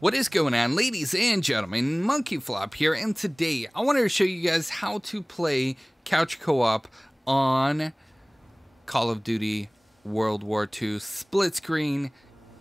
What is going on ladies and gentlemen, Monkey Flop here and today I wanted to show you guys how to play couch co-op on Call of Duty World War II split screen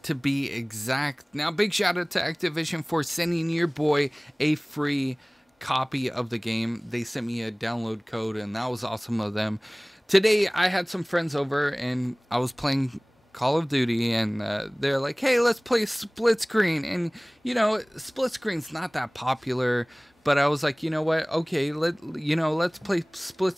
to be exact. Now big shout out to Activision for sending your boy a free copy of the game. They sent me a download code and that was awesome of them. Today I had some friends over and I was playing Call of Duty, and uh, they're like, "Hey, let's play split screen." And you know, split screen's not that popular, but I was like, you know what? Okay, let you know, let's play split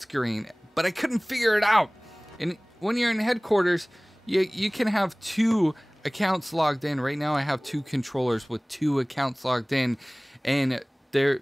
screen. But I couldn't figure it out. And when you're in headquarters, you you can have two accounts logged in. Right now, I have two controllers with two accounts logged in, and they're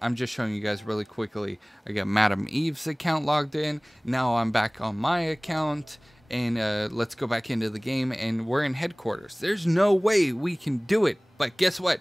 I'm just showing you guys really quickly. I got Madam Eve's account logged in. Now I'm back on my account and uh, let's go back into the game and we're in headquarters. There's no way we can do it. But guess what?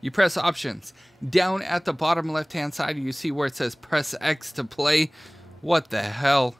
You press options. Down at the bottom left hand side you see where it says press X to play. What the hell?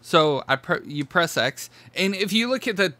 So I pre you press X and if you look at the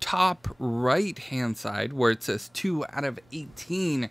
top right hand side where it says 2 out of 18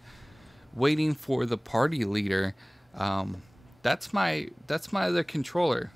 waiting for the party leader um, that's my that's my other controller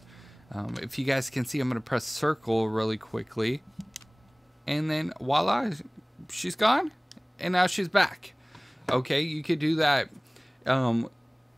um, if you guys can see, I'm going to press circle really quickly. And then voila, she's gone. And now she's back. Okay, you could do that. Um,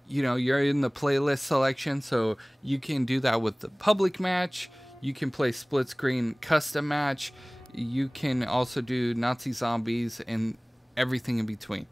you know, you're in the playlist selection, so you can do that with the public match. You can play split screen custom match. You can also do Nazi zombies and everything in between.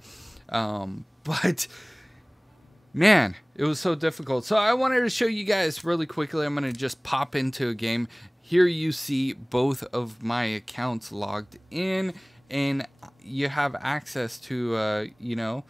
Um, but man, it was so difficult. So I wanted to show you guys really quickly. I'm going to just pop into a game. Here you see both of my accounts logged in and you have access to, uh, you know,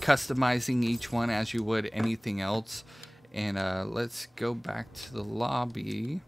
customizing each one as you would anything else. And uh, let's go back to the lobby.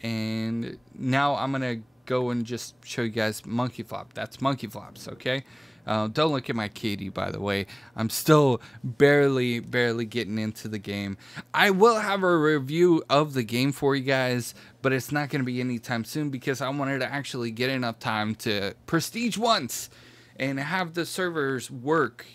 And now I'm going to go and just show you guys Monkey Flop. That's Monkey Flops, okay? Uh, don't look at my KD, by the way. I'm still barely, barely getting into the game. I will have a review of the game for you guys, but it's not going to be anytime soon because I wanted to actually get enough time to prestige once and have the servers work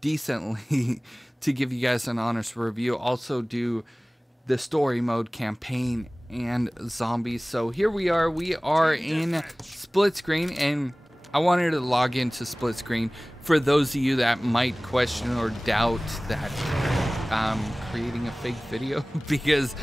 decently to give you guys an honest review. Also do the story mode campaign and zombies. So here we are. We are in split screen and I wanted to log into split screen for those of you that might question or doubt that I'm creating a fake video because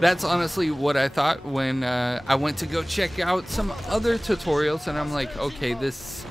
that's honestly what I thought when uh, I went to go check out some other tutorials and I'm like okay this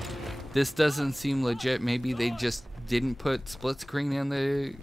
this doesn't seem legit maybe they just didn't put split screen in the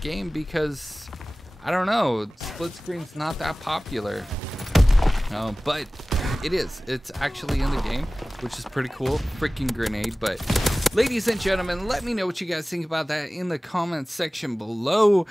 game because I don't know split screen's not that popular uh, but it is. It's actually in the game, which is pretty cool. Freaking grenade. But ladies and gentlemen, let me know what you guys think about that in the comments section below.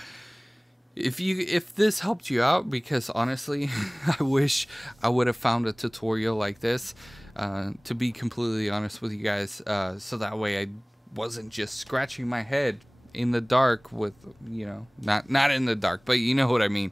If you if this helped you out, because honestly, I wish I would have found a tutorial like this. Uh, to be completely honest with you guys, uh, so that way I wasn't just scratching my head in the dark with you know not not in the dark but you know what i mean.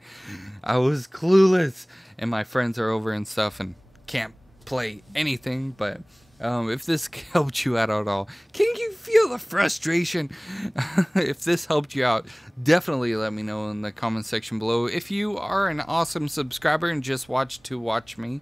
I was clueless and my friends are over and stuff and can't play anything but um, if this helped you out at all can you feel the frustration? If this helped you out definitely let me know in the comment section below. If you are an awesome subscriber and just watch to watch me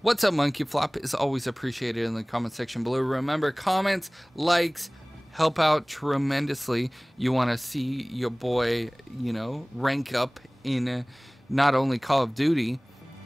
What's up, Monkey Flop? Is always appreciated in the comment section below. Remember, comments, likes, help out tremendously. You want to see your boy, you know, rank up in uh, not only Call of Duty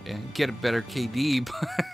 and get a better KD, but,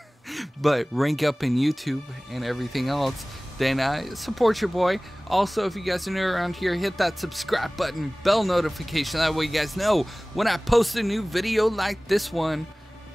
but rank up in YouTube and everything else, then uh, support your boy. Also, if you guys are new around here, hit that subscribe button, bell notification. That way you guys know when I post a new video like this one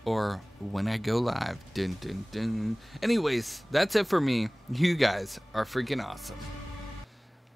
or when I go live. Dun, dun, dun. Anyways, that's it for me. You guys are freaking awesome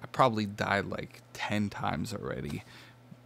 probably died like 10 times already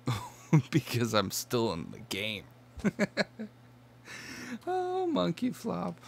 because I'm still in the game. oh, monkey flop.